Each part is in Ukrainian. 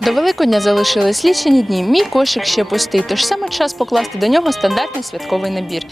До Великодня залишились лічені дні. Мій кошик ще пустий, тож саме час покласти до нього стандартний святковий набір.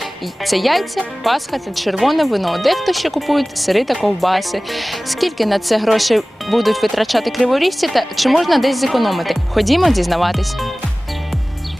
Це яйця, пасха та червоне вино. Дехто ще купують сири та ковбаси. Скільки на це грошей будуть витрачати криворіжці та чи можна десь зекономити? Ходімо дізнаватись.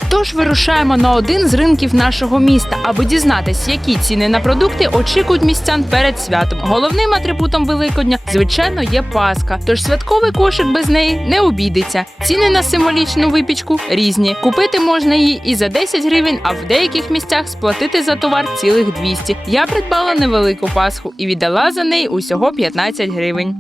Тож вирушаємо на один з ринків нашого міста, аби дізнатись, які ціни на продукти очікують містян перед святом. Головним атрибутом Великодня, звичайно, є Пасха. Тож святковий кошик без неї не обійдеться. Ціни на символічну випічку різні. Купити можна її і за 10 гривень, а в деяких місцях сплатити за товар цілих 200. Я придбала невелику пасху і віддала за неї усього 15 гривень.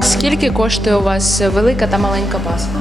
Скільки коштує у вас велика та маленька пасха?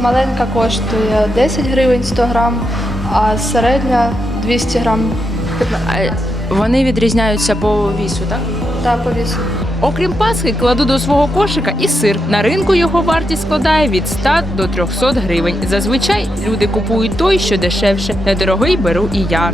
Маленька коштує 10 гривень 100 грам, а середня 200 грам А Вони відрізняються по вісу, так? та по вісу. Окрім Пасхи, кладу до свого кошика і сир. На ринку його вартість складає від 100 до 300 гривень. Зазвичай люди купують той, що дешевше. Недорогий беру і я.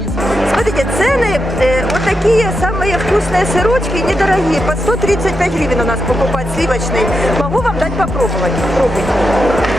Смотрите, цены э, вот такие самые вкусные сырочки, недорогие, по 135 гривен у нас покупать сливочный. Могу вам дать попробовать. Пробуйте.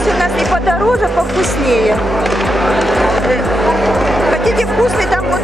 Э, Есть у нас и подороже, повкуснее. Э, Хотите вкусный, там вот,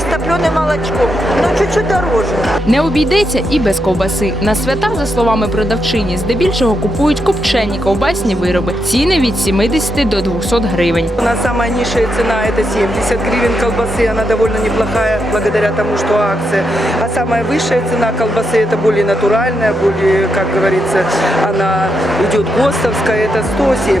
например, с топленым молочком, но чуть-чуть дороже. Не обійдеться і без ковбаси. На свята, за словами продавчині, здебільшого купують копчені ковбасні вироби. Ціни від 70 до 200 гривень. У нас самая низшая цена это 70 гривен колбасы, она довольно неплохая благодаря тому, что акция. А самая высшая цена колбасы это более натуральная, более, как говорится, она идет ГОСТовская, это 170.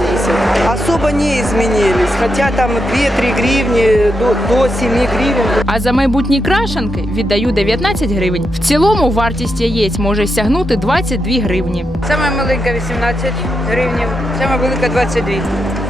Особо не изменились, хотя там 2-3 гривни до, до 7 гривен. А за майбутні крашанки віддаю 19 гривень. В цілому вартість яєць може сягнути 22 гривні. Саме маленька 18 гривнів, саме велика 22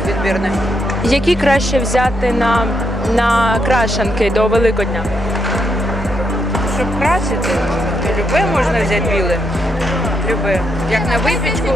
відбірна. Які краще взяти на, на крашанки до Великодня? Щоб красити, то любе можна взяти біле. Любе. Як на випічку,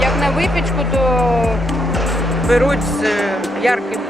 як на випічку, то беруть з е, ярким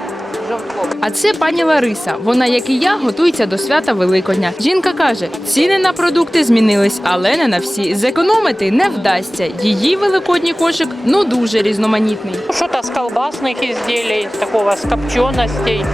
жовтком. А це пані Лариса. Вона, як і я, готується до свята Великодня. Жінка каже, ціни на продукти змінились, але не на всі. Зекономити не вдасться. Її великодній кошик ну дуже різноманітний. Что-то с колбасных изделий, такого с копченостей.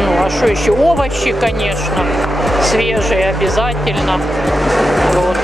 Ну, а что еще? Овощи, конечно, свежие обязательно. Вот.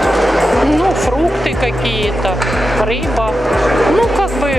Ну, фрукты какие-то, рыба. Ну, как бы,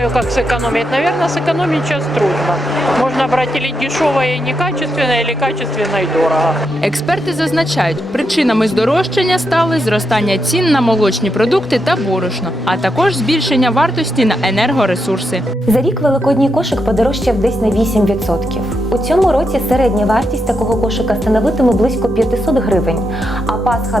Как сэкономить. Наверное, сэкономить сейчас трудно. Можно брать или дешевое и некачественное, или качественное и дорого. Експерти зазначають, причинами здорожчання стали зростання цін на молочні продукти та борошно, а також збільшення вартості на енергоресурси. За рік великодній кошик подорожчав десь на 8%. У цьому році середня вартість такого кошика становитиме близько 500 гривень, а пасха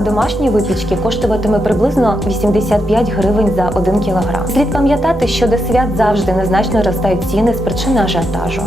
домашньої випічки коштуватиме приблизно 85 гривень за 1 кілограм. Слід пам'ятати, що до свят завжди незначно ростають ціни з причини ажіотажу.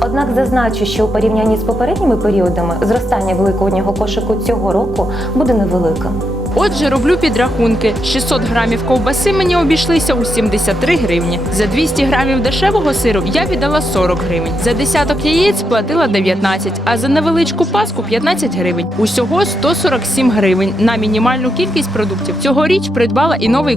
Однак зазначу, що у порівнянні з попередніми періодами зростання великоднього кошику цього року буде невеликим. Отже, роблю підрахунки: 600 грамів ковбаси мені обійшлися у 73 гривні. За 200 грамів дешевого сиру я віддала 40 гривень. За десяток яєць платила 19, а за невеличку паску 15 гривень. Усього 147 гривень на мінімальну кількість продуктів. Цьогоріч придбала і новий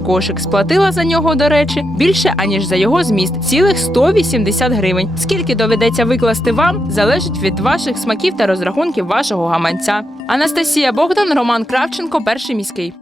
кошик. Сплатила за нього, до речі, більше аніж за його зміст цілих 180 гривень. Скільки доведеться викласти вам, залежить від ваших смаків та розрахунків вашого гаманця. Анастасія Богдан, Роман Кравченко, перший міський.